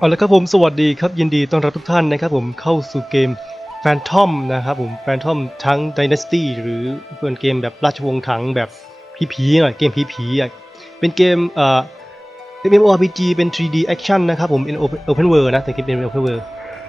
เอาละครับผมสวัสดีครับยินดีต้อนรับทุกท่านนะครับผมเข้าสู่เกม Phantom นะครับผม Phantom ทั้ง Dynasty หรือเป็นเกมแบบราชวงศ์ถังแบบผีๆหน่อยเกมผีๆเป็นเกมเอ่อ MMORPG เป็น 3D action นะครับผมเป็น Open World นะแต่เกมเป็น Open World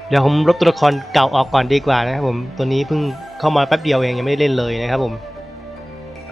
เดี๋ยวผมลบตัวละครเก่าออกก่อนดีกว่านะครับผมตัวนี้เพิ่งเข้ามาแป๊บเดียวเองยังไม่ได้เล่นเลยนะครับผม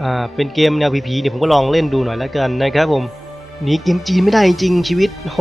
อ่าเป็นเกมแนวผีๆเดี๋ยวผมก็ลองเล่นดูหน่อยแล้วกันนะครับผมหนีเกมจีนไม่ได้จริงชีวิตโห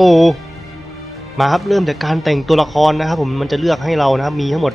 มาครับเริ่มจากการแต่งตัวละครนะครับ ผมมันจะเลือกให้เรานะครับมีทั้งหมด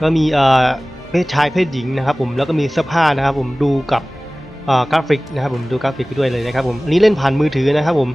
ก็มีเอ่อเพศชายเพศหญิงนะครับ ผมแล้วก็มีเสื้อผ้านะครับ ผมดูกับเอ่อกราฟิกนะครับผมดูกราฟิกไปด้วยเลยนะครับผมอันนี้เล่นผ่านมือถือนะครับผม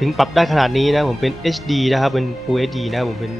ถึงปรับได้ขนาดนี้นะผมเป็น HD นะครับเป็น Full HD นะครับผมเป็น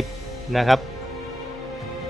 1080 นะครับ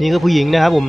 นี่ก็ผู้หญิงนะครับผม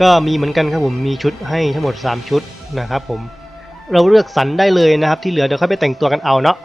ก็มีเหมือนกันครับผมมีชุดให้ทั้งหมด 3 ชุดนะครับผมเราเลือกสรรได้เลยนะครับ ที่เหลือเดี๋ยวค่อยไปแต่งตัวกันเอาเนาะ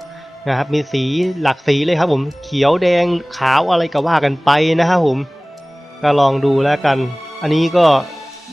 นะครับมีสีหลากสีเลยครับผมเขียวแดงขาวอะไรก็ว่ากันไปนะครับผมก็ลองดูแล้วกัน อันนี้ก็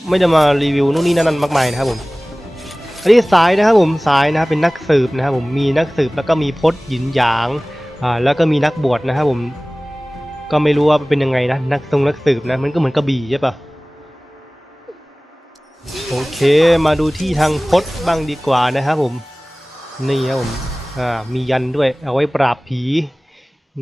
ไม่ได้มารีวิวนู่นนี่นั่นมากมายนะครับผมอันนี้สายนะครับผมสายนะครับเป็นนักสืบนะครับผมมีนักสืบแล้วก็มีพจน์หยินหยางอ่าแล้วก็มีนักบวชนะครับผมก็ไม่รู้ว่าเป็นยังไงนะนักทรงนักสืบนะมันก็เหมือนกระบี่ใช่ปะโอเค มาดูที่ทางพจน์บ้างดีกว่านะครับผมนี่ครับผม อ่ามียันด้วย เอาไว้ปราบผี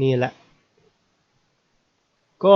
นี่แหละ ก็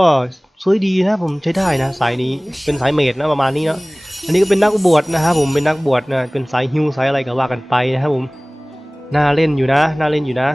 สวยดีนะผมใช้ได้นะ สายนี้เป็นสายเมดนะประมาณนี้เนาะอันนี้ก็เป็นนักบวชนะครับผมเป็นนักบวชนะเป็นสายฮิวสายอะไรก็ว่ากันไปนะครับผมน่าเล่นอยู่นะน่าเล่นอยู่นะ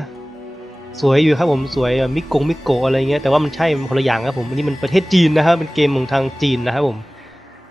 สวยอยู่ครับผมสวยมิกกงมิกโกอะไรเงี้ยแต่ว่ามันใช่มันคนละอย่างครับผมอันนี้มันประเทศจีนนะครับเป็นเกมของทางจีนนะครับผม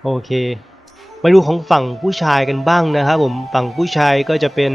โอเคมาดูของฝั่งผู้ชายกันบ้างนะครับผมฝั่งผู้ชายก็จะเป็น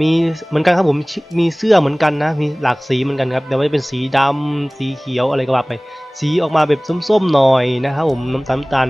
มีเหมือนกันครับผมมีเสื้อเหมือนกันนะมีหลากสีเหมือนกันครับแต่ว่าจะเป็นสีดำสีเขียวอะไรก็ว่าไป สีออกมาแบบส้มๆหน่อยนะครับผมน้ำตาลตาล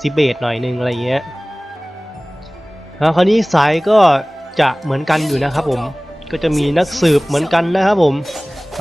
สีเบจหน่อยนึงอะไรเงี้ยอ่าคราวนี้สายก็จะเหมือนกันอยู่นะครับผมก็จะมีนักสืบเหมือนกันนะครับผม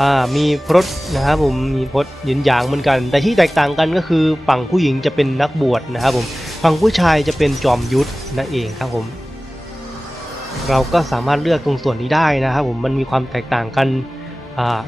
อ่ามีพรตนะครับผมมีพรตหยินหยางเหมือนกัน แต่ที่แตกต่างกันก็คือฝั่งผู้หญิงจะเป็นนักบวชนะครับผมฝั่งผู้ชายจะเป็นจอมยุทธนั่นเองครับผม เราก็สามารถเลือกตรงส่วนนี้ได้นะครับผมมันมีความแตกต่างกัน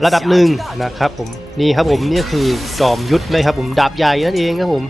ระดับหนึ่งนะครับผมนี่ครับผมนี่คือจอมยุทธนะครับผมดาบใหญ่นั่นเองครับผม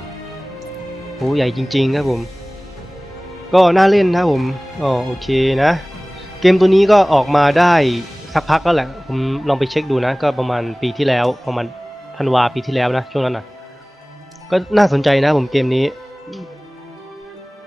โอ้ใหญ่จริง ๆ ครับผม ก็น่าเล่นนะผมอ๋อโอเคนะ เกมตัวนี้ก็ออกมาได้สักพักแล้วแหละผมลองไปเช็คดูนะ ก็ประมาณปีที่แล้วประมาณธันวาปีที่แล้วนะช่วงนั้นนะก็น่าสนใจนะผมเกมนี้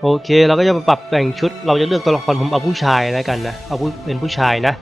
โอเค เราก็จะมาปรับแต่งชุด เราจะเลือกตัวละครผมเอาผู้ชายแล้วกันนะเอาผู้เป็นผู้ชายนะ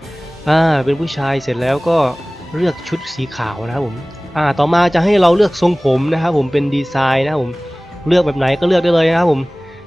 อ่าเป็นผู้ชายเสร็จแล้วก็เลือกชุดสีขาวนะครับผมอ่าต่อมาจะให้เราเลือกทรงผมนะครับผมเป็นดีไซน์นะครับผมเลือกแบบไหนก็เลือกได้เลยนะครับผม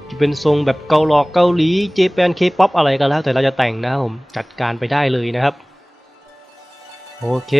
จะเป็นทรงแบบเกาหลอกเกาหลีเจแปนเคป๊อปอะไรก็แล้วแต่เราจะแต่งนะครับผมจัดการไปได้เลยนะครับโอเค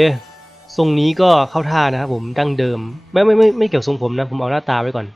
ทรงนี้ก็เข้าท่านะครับผมดั้งเดิมไม่ไม่ไม่ไม่เกี่ยวทรงผมนะผมเอาหน้าตาไว้ก่อน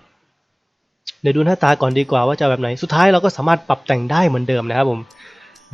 เดี๋ยวดูหน้าตาก่อนดีกว่าว่าจะแบบไหน สุดท้ายเราก็สามารถปรับแต่งได้เหมือนเดิมนะครับผม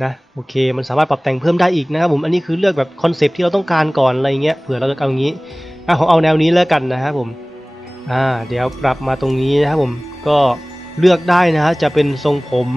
นะโอเค มันสามารถปรับแต่งเพิ่มได้อีกนะครับผมอันนี้คือเลือกแบบคอนเซปที่เราต้องการก่อนอะไรเงี้ยเผื่อเราจะเอาอย่างนี้อะผมเอาแนวนี้แล้วกันนะครับผมอ่าเดี๋ยวปรับมาตรงนี้นะครับผมก็เลือกได้นะฮะจะเป็นทรงผม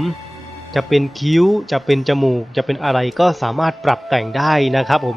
จะเป็นคิ้ว จะเป็นจมูก จะเป็นอะไรก็สามารถปรับแต่งได้นะครับผม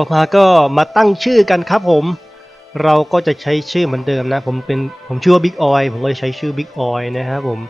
ต่อมาก็มาตั้งชื่อกันครับผม เราก็จะใช้ชื่อเหมือนเดิมนะ ผมเป็นผมชื่อว่า Big Oil ผมก็จะใช้ชื่อ Big Oil นะครับผม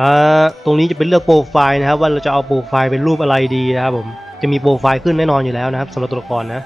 อ่าตรงนี้จะเป็นเลือกโปรไฟล์นะครับว่าเราจะเอาโปรไฟล์เป็นรูปอะไรดีนะครับผมจะมีโปรไฟล์ขึ้นแน่นอนอยู่แล้วนะครับสำหรับตัวละครนะ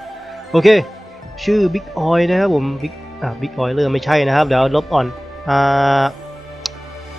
โอเค ชื่อ Big Oil นะครับผม Big อ่า Big Oil เริ่มไม่ใช่นะครับ เดี๋ยวลบอ่อนอ่า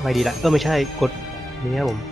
ไม่ดีละก็ไม่ใช่กดนี้ครับผม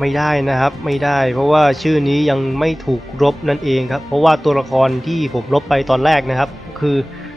ไม่ได้นะครับไม่ได้เพราะว่าชื่อนี้ยังไม่ถูกลบนั่นเองครับ เพราะว่าตัวละครที่ผมลบไปตอนแรกนะครับ คือ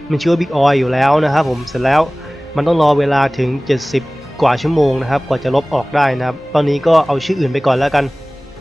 มันชื่อบิ๊กออยอยู่แล้วนะครับผมเสร็จแล้วมันต้องรอเวลาถึง 70 กว่าชั่วโมงนะครับ กว่าจะลบออกได้นะครับ ตอนนี้ก็เอาชื่ออื่นไปก่อนแล้วกัน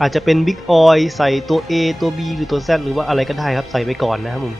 อาจจะเป็นบิ๊กออยใส่ตัว A ตัว B หรือตัว Z หรือว่าอะไรก็ได้ครับใส่ไปก่อนนะครับผม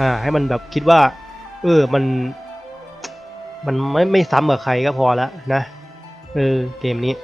อ่าให้มันแบบคิดว่า เออมัน มันไม่ไม่ซ้ำกับใครก็พอแล้วนะเออเกมนี้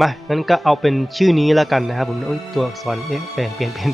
มางั้นก็เอาเป็นชื่อนี้แล้วกันนะครับผมตัวอักษรเอ๊ะแปลงเปลี่ยนเป็น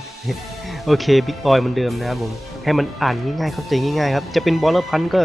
โอเคบิ๊กออยเหมือนเดิมนะครับผมให้มันอ่านง่ายๆเข้าใจง่ายๆครับจะเป็นบอลลอพันก็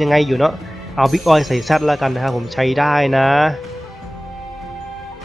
ยังไงอยู่เนาะเอาบิ๊กออยใส่แซดแล้วกันนะครับผมใช้ได้นะ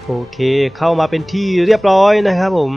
โอเคเข้ามาเป็นที่เรียบร้อยนะครับผม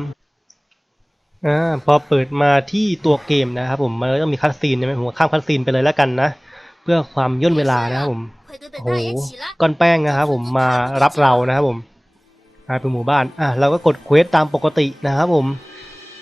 อ่าพอเปิดมาที่ตัวเกมนะครับผมมันต้องมีคัดซีนใช่ไหมผมข้ามคัดซีนไปเลยแล้วกันนะ เพื่อความย่นเวลานะครับผมโอ้โหก้อนแป้งนะครับผมมารับเรานะครับผม กลายเป็นหมู่บ้านอะเราก็กดเควสตามปกตินะครับผม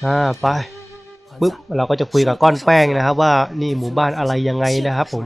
อ่าไปปึ๊บเราก็จะคุยกับก้อนแป้งนะครับ ว่านี่หมู่บ้านอะไรยังไงนะครับ ผม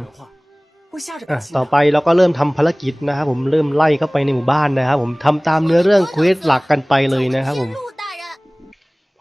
อะต่อไปเราก็เริ่มทำภารกิจนะครับ ผมเริ่มไล่เข้าไปในหมู่บ้านนะครับ ผมทำตามเนื้อเรื่องเควสหลักกันไปเลยนะครับ ผม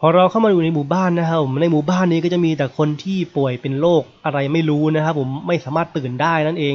พอเราเข้ามาอยู่ในหมู่บ้านนะครับผมในหมู่บ้านนี้ก็จะมีแต่คนที่ป่วยเป็นโรคอะไรไม่รู้นะครับ ผมไม่สามารถตื่นได้นั่นเอง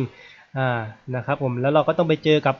อ่านะครับ ผมแล้วเราก็ต้องไปเจอกับ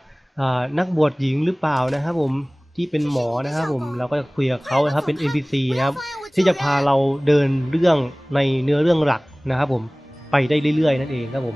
นักบวชหญิงหรือเปล่านะครับ ผม ที่เป็นหมอนะครับผมเราก็จะคุยกับเขานะครับเป็น NPC นะครับที่จะพาเราเดินเรื่องในเนื้อเรื่องหลักนะครับผมไปได้เรื่อยๆ นั่นเองครับผม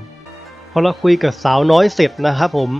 พอเราคุยกับสาวน้อยเสร็จนะครับผม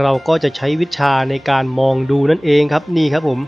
เราก็จะใช้วิชาในการมองดูนั่นเองครับนี่ครับผม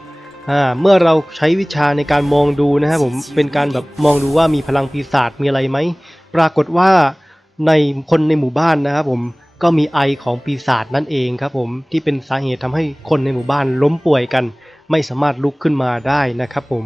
เมื่อเราใช้วิชาในการมองดูนะครับผมเป็นการแบบมองดูว่ามีพลังปีศาจมีอะไรไหมปรากฏว่าในคนในหมู่บ้านนะครับผม ก็มีไอของปีศาจนั่นเองครับผมที่เป็นสาเหตุทำให้คนในหมู่บ้านล้มป่วยกัน ไม่สามารถลุกขึ้นมาได้นะครับผม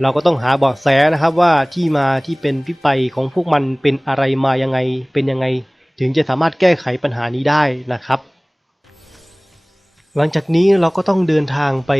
เราก็ต้องหาเบาะแสนะครับว่าที่มาที่เป็นที่ไปของพวกมันเป็นอะไรมายังไงเป็นยังไง ถึงจะสามารถแก้ไขปัญหานี้ได้นะครับ หลังจากนี้เราก็ต้องเดินทางไป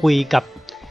คุยกับ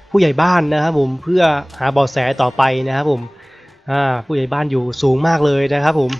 ผู้ใหญ่บ้านนะครับผมเพื่อหาเบาะแสต่อไปนะครับผมผู้ใหญ่บ้านอยู่สูงมากเลยนะครับผม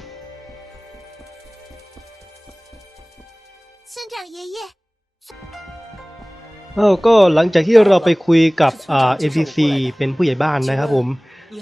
เออก็หลังจากที่เราไปคุยกับอ่า NPC เป็นผู้ใหญ่บ้านนะครับผม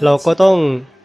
เราก็ต้อง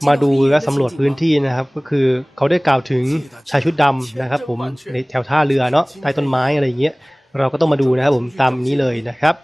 มาดูและสำรวจพื้นที่นะครับ ก็คือเขาได้กล่าวถึงชายชุดดำนะครับ ผมในแถวท่าเรือเนาะใต้ต้นไม้อะไรอย่างเงี้ยเราก็ต้องมาดูนะครับผมตามนี้เลยนะครับ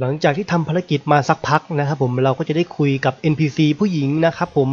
หลังจากที่ทำภารกิจมาสักพักนะครับผมเราก็จะได้คุยกับ NPC ผู้หญิงนะครับผม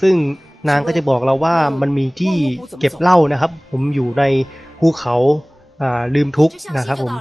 ซึ่งนางก็จะบอกเราว่ามันมีที่เก็บเหล้านะครับ ผมอยู่ในภูเขาอ่า ลืมทุกนะครับผม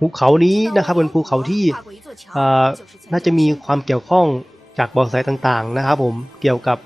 ภูเขานี้นะครับเป็นภูเขาที่น่าจะมีความเกี่ยวข้องจากบอสายต่างๆนะครับ ผมเกี่ยวกับ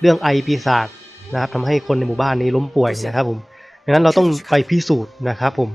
เรื่องไอปีศาจนะครับทำให้คนในหมู่บ้านนี้ล้มป่วยนะครับ ผมดังนั้นเราต้องไปพิสูจน์นะครับผม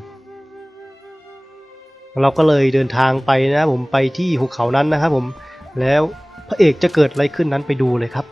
เราก็เลยเดินทางไปนะครับผมไปที่ภูเขานั้นนะครับ ผมแล้วพระเอกจะเกิดอะไรขึ้นนั้นไปดูเลยครับ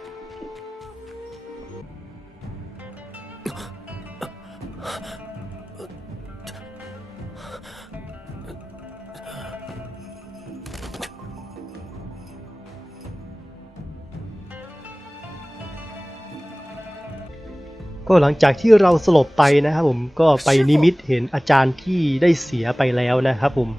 ก็หลังจากที่เราสลบไปนะครับผมก็ไปนิมิตเห็นอาจารย์ที่ได้เสียไปแล้วนะครับผม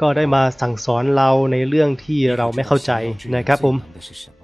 ก็ได้มาสั่งสอนเราในเรื่องที่เราไม่เข้าใจนะครับผม 的是什么？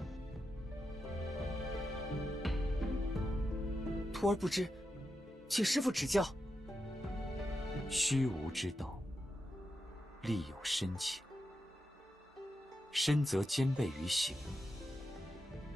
徒儿不知，请师傅指教。虚无之道，力有深情。深则兼备于行，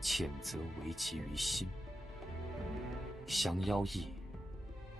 浅则为其于心。 降妖易，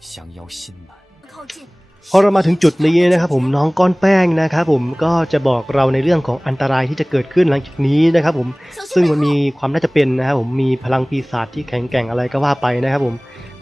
降妖心难。靠近。 พอเรามาถึงจุดนี้นะครับผมน้องก้อนแป้งนะครับผมก็จะบอกเราในเรื่องของอันตรายที่จะเกิดขึ้นหลังจากนี้นะครับผม 小心 ซึ่ง 背 มัน 后 มีความน่าจะเป็นนะครับผมมีพลังปีศาจที่แข็งแกร่งอะไรก็ว่าไปนะครับผม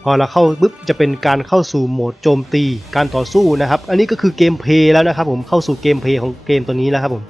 พอเราเข้าปุ๊บจะเป็นการเข้าสู่โหมดโจมตีการต่อสู้นะครับ อันนี้ก็คือเกมเพลย์แล้วนะครับผมเข้าสู่เกมเพลย์ของเกมตัวนี้แล้วครับผม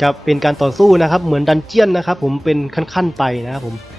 จะเป็นการต่อสู้นะครับ เหมือนดันเจียนนะครับ ผมเป็นขั้นๆไปนะครับผมอ่า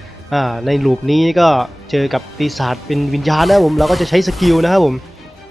ในลูปนี้ก็เจอกับปีศาจเป็นวิญญาณนะผมเราก็จะใช้สกิลนะครับผม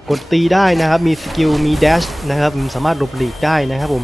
กดตีได้นะครับมีสกิลมีเดชนะครับสามารถหลบหลีกได้นะครับผม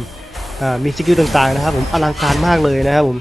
มีสกิลต่างๆนะครับผมอลังการมากเลยนะครับผม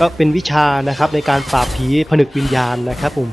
ก็เป็นวิชานะครับในการปราบผีผนึกวิญญาณนะครับผม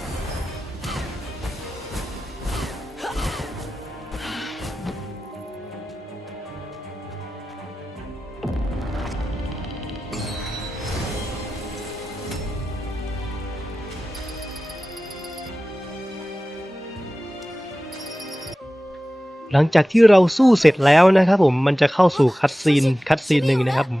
หลังจากที่เราสู้เสร็จแล้วนะครับผมมันจะเข้าสู่คัดซีนคัดซีนหนึ่งนะครับผม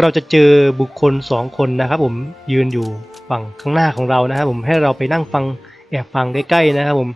เราจะเจอบุคคลสองคนนะครับผมยืนอยู่ฝั่งข้างหน้าของเรานะครับผมให้เราไปนั่งฟังแอบฟังใกล้ๆนะครับผม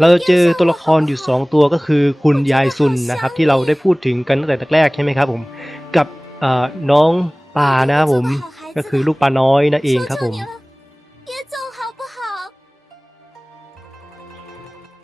เราจะเจอตัวละครอยู่สองตัวก็คือคุณยายซุนนะครับที่เราได้พูดถึงกันตั้งแต่แรกๆใช่ไหมครับผมกับเอ่อน้องปลานะครับผมก็คือลูกปลาน้อยนั่นเองครับผม 求求你了别走好不好？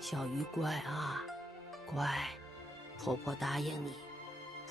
小鱼乖啊， 乖，婆婆答应你，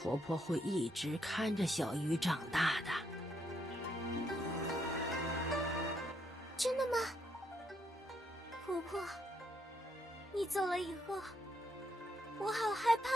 婆婆会一直看着小鱼长大的。真的吗？婆婆，你走了以后，我好害怕，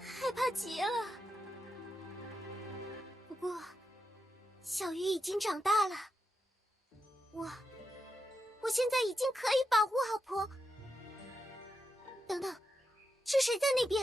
害怕极了。不过，小鱼已经长大了，我，我现在已经可以保护好婆。等等，是谁在那边？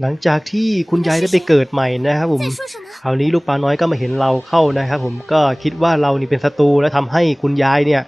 หลังจากที่คุณยายได้ไปเกิดใหม่นะครับผม 在说什么？ คราวนี้ลูกปลาน้อยก็มาเห็นเราเข้านะครับผมก็คิดว่าเรานี่เป็นศัตรูและทำให้คุณยายเนี่ย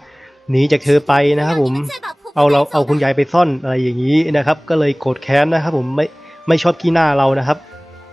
หนีจากเธอไปนะครับผม 再把婆婆 เอาเรา 带走 เอาคุณ 吧 ยายไปซ่อนอะไรอย่างนี้นะครับ ก็เลยโกรธแค้นนะครับผมไม่ไม่ชอบขี้หน้าเรานะครับ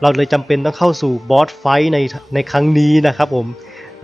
เราเลยจำเป็นต้องเข้าสู่บอสไฟท์ในในครั้งนี้นะครับผม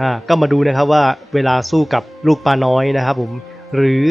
อ่าก็มาดูนะครับว่าเวลาสู้กับลูกปลาน้อยนะครับผมหรือ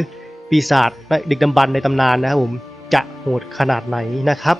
ปีศาจดึกดำบรรพ์ในตำนานนะครับผมจะโหดขนาดไหนนะครับ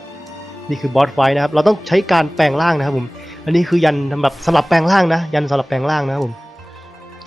นี่คือบอสไฟนะครับ เราต้องใช้การแปลงร่างนะครับผมอันนี้คือยันสำหรับสำหรับแปลงร่างนะ ยันสำหรับแปลงร่างนะครับผม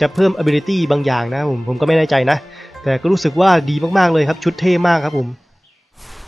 จะเพิ่ม ability บางอย่างนะครับผมผมก็ไม่แน่ใจนะ แต่ก็รู้สึกว่าดีมากๆเลยครับชุดเท่มากครับผม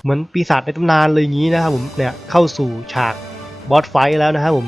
เหมือนปีศาจในตำนานเลยอย่างนี้นะครับผมเนี่ยเข้าสู่ฉากบอสไฟแล้วนะครับผม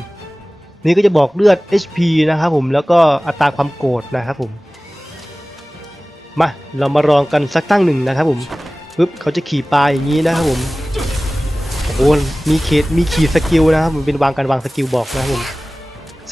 นี่ก็จะบอกเลือด HP นะครับผมแล้วก็อัตราความโกรธนะครับผม มาเรามาลองกันสักตั้งหนึ่งนะครับผมปึ๊บเขาจะขี่ปลาอย่างนี้นะครับผมโอ้โหมีเขตมีขีดสกิลนะครับมันเป็นวางการวางสกิลบอกนะครับผม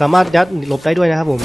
สามารถยัดหลบได้ด้วยนะครับผม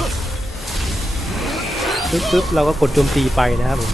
ปึ๊บปึ๊บเราก็กดโจมตีไปนะครับผม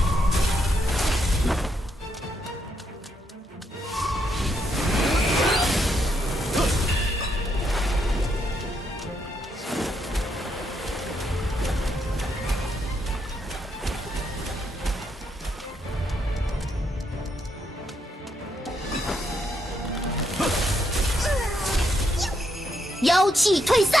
气退散。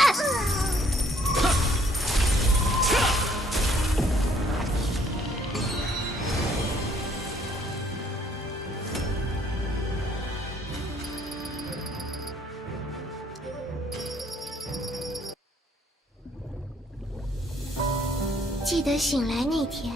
记得醒来那天，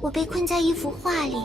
我被困在一幅画里，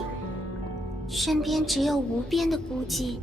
身边只有无边的孤寂，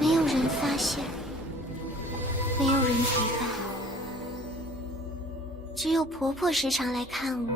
没有人发现，没有人陪伴，只有婆婆时常来看我，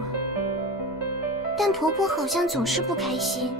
但婆婆好像总是不开心，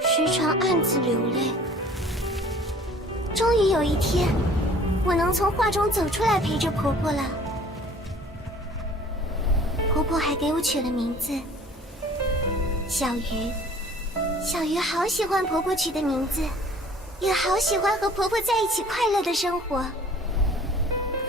时常暗自流泪。终于有一天，我能从画中走出来陪着婆婆了。婆婆还给我取了名字，小鱼。小鱼好喜欢婆婆取的名字，也好喜欢和婆婆在一起快乐的生活。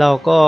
เราก็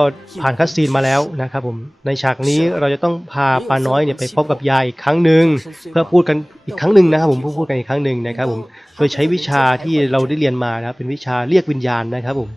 ผ่านคัสซีนมาแล้วนะครับผมในฉากนี้เราจะต้องพาปลาน้อยเนี่ยไปพบกับยายอีกครั้งหนึ่งเพื่อพูดกันอีกครั้งหนึ่งนะครับผมเพื่อพูดกันอีกครั้งหนึ่งนะครับผมโดยใช้วิชาที่เราได้เรียนมานะครับเป็นวิชาเรียกวิญญาณนะครับผม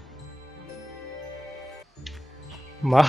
มา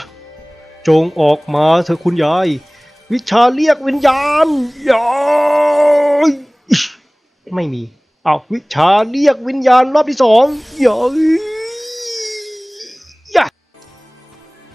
จงออกมาเถอะคุณยาย วิชาเรียกวิญญาณยายไม่มีเอาวิชาเรียกวิญญาณรอบที่สองยายย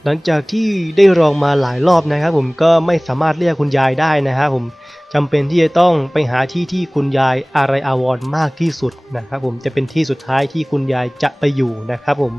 ลังจากที่ได้ลองมาหลายรอบนะครับ ผมก็ไม่สามารถเรียกคุณยายได้นะครับผมจำเป็นที่จะต้องไปหาที่ที่คุณยายอะไรอาวรมากที่สุดนะครับผมจะเป็นที่สุดท้ายที่คุณยายจะไปอยู่นะครับผม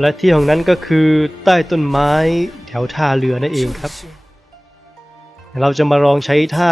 และที่ของนั้นก็คือใต้ต้นไม้แถวท่าเรือนั่นเองครับ เราจะมาลองใช้ท่า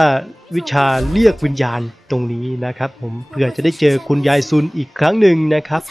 วิชาเรียกวิญญาณตรงนี้นะครับ ผมเพื่อจะได้เจอคุณยายซุนอีกครั้งหนึ่งนะครับ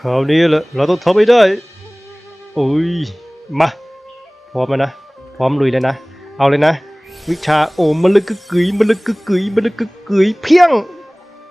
คราวนี้แหละเราต้องทำให้ได้โอ้ยมาพร้อมแล้วนะ พร้อมลุยเลยนะ เอาเลยนะ วิชาโอมันเลยกึกกึ๋ยมันเลยกึกกึ๋ยมันเลยกึกกึ๋ยเพียง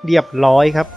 เรียบร้อยครับ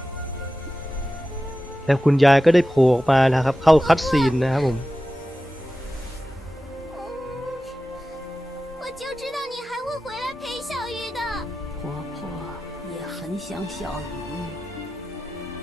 แล้วคุณยายก็ได้โผล่ออกมานะครับ เข้าคัดซีนนะครับผม 小鱼，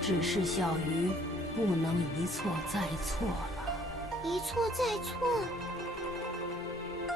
只是小鱼不能一错再错了。一错再错，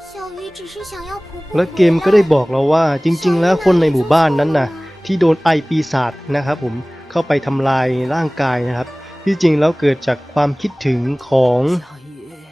小鱼只是想要婆婆 และเกมก็ได้บอกเราว่าจริง ๆ แล้วคนในหมู่บ้านนั้นนะที่โดนไอปีศาจนะครับผมเข้าไปทำลายร่างกายนะครับ ที่จริงแล้วเกิดจากความคิดถึงของ 小鱼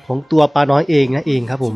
ของตัวปลาน้อยเองนะเองครับผม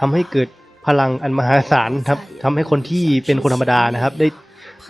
ทำให้เกิดพลังอันมหาศาลครับทำให้คนที่เป็นคนธรรมดานะครับ ได้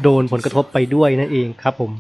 โดนผลกระทบไปด้วยนั่นเองครับผม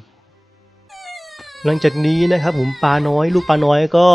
หลังจากนี้นะครับผมปลาน้อยลูกปลาน้อยก็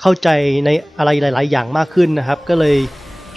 เข้าใจในอะไรหลาย ๆ อย่างมากขึ้นนะครับ ก็เลย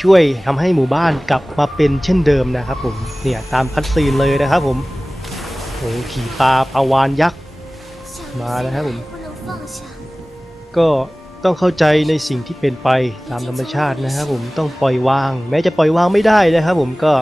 ช่วยทำให้หมู่บ้านกลับมาเป็นเช่นเดิมนะครับผมเนี่ยตามคัดซีนเลยนะครับผมโอ้ขี่ปลาปลาวานยักษ์มานะครับผมก็ต้องเข้าใจในสิ่งที่เป็นไปตามธรรมชาตินะครับผมต้องปล่อยวาง แม้จะปล่อยวางไม่ได้นะครับผมก็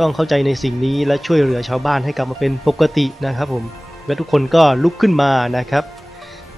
ต้องเข้าใจในสิ่งนี้และช่วยเหลือชาวบ้านให้กลับมาเป็นปกตินะครับผมและทุกคนก็ลุกขึ้นมานะครับ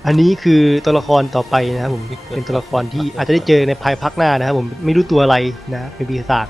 อันนี้คือตัวละครต่อไปนะครับผมเป็นตัวละครที่อาจจะได้เจอในภายภาคหน้านะครับผมไม่รู้ตัวอะไรนะเป็นปีศาจ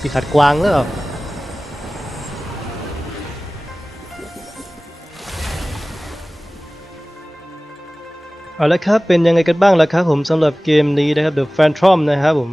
ปีศาจกวางแล้วเอเอาละครับเป็นยังไงกันบ้างล่ะครับผมสำหรับเกมนี้นะครับ The Phantom นะครับผม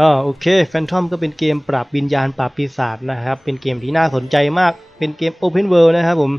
อ่าโอเค Phantom ก็เป็นเกมปราบวิญญาณปราบปีศาจนะครับ เป็นเกมที่น่าสนใจมาก เป็นเกม Open World นะครับผม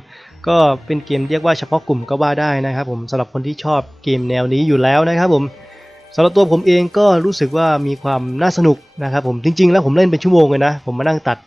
ก็เป็นเกมเรียกว่าเฉพาะกลุ่มก็ว่าได้นะครับผมสำหรับคนที่ชอบเกมแนวนี้อยู่แล้วนะครับผมสำหรับตัวผมเองก็รู้สึกว่ามีความน่าสนุกนะครับผมจริง ๆ แล้วผมเล่นเป็นชั่วโมงเลยนะ ผมมานั่งตัด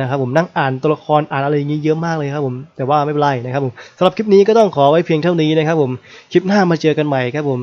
นะครับผมนั่งอ่านตัวละครอ่านอะไรอย่างนี้เยอะมากเลยครับผมแต่ว่าไม่เป็นไรนะครับผมสำหรับคลิปนี้ก็ต้องขอไว้เพียงเท่านี้นะครับผมคลิปหน้ามาเจอกันใหม่ครับผม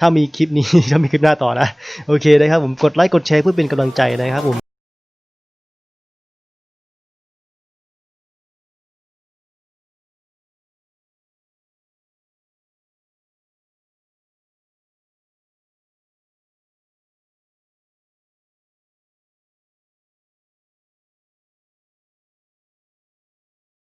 ถ้ามีคลิปนี้ ถ้ามีคลิปหน้าต่อนะ โอเคนะครับผมกดไลค์กดแชร์เพื่อเป็นกำลังใจนะครับผม